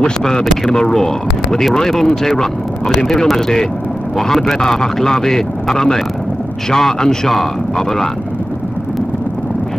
whisper became a roar with the arrival in Tehran of His Imperial Majesty Mohammad Reza Pahlavi Aryamehr, Shah and Shah of Iran.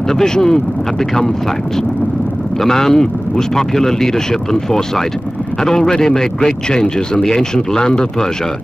The vision had become fact. The man whose popular leadership and foresight had already made great changes in the ancient land of Persia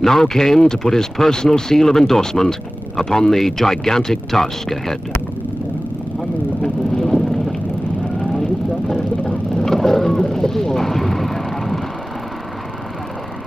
now came to put his personal seal of endorsement upon the gigantic task ahead.